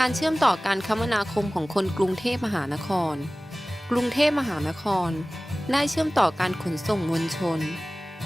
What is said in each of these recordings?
การเชื่อมต่อการคมนาคมของคนกรุงเทพมหานคร กรุงเทพมหานคร ได้เชื่อมต่อการขนส่งมวลชน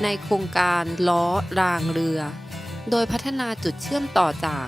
ในโครงการล้อรางเรือ โดยพัฒนาจุดเชื่อมต่อจาก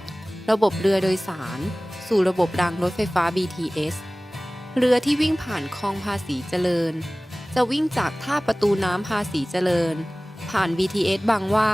ระบบเรือโดยสาร สู่ระบบรางรถไฟฟ้า BTS เรือที่วิ่งผ่านคลองภาษีเจริญ จะวิ่งจากท่าประตูน้ำภาษีเจริญ ผ่าน BTS บางว่า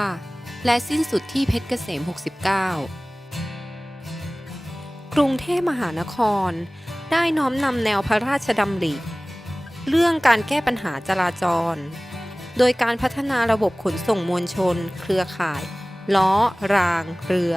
และสิ้นสุดที่เพชรเกษม 69 กรุงเทพมหานคร ได้น้อมนำแนวพระราชดำริ เรื่องการแก้ปัญหาจราจร โดยการพัฒนาระบบขนส่งมวลชน เครือข่าย ล้อ ราง เรือ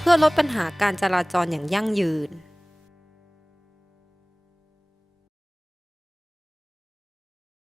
เพื่อลดปัญหาการจราจรอย่างยั่งยืน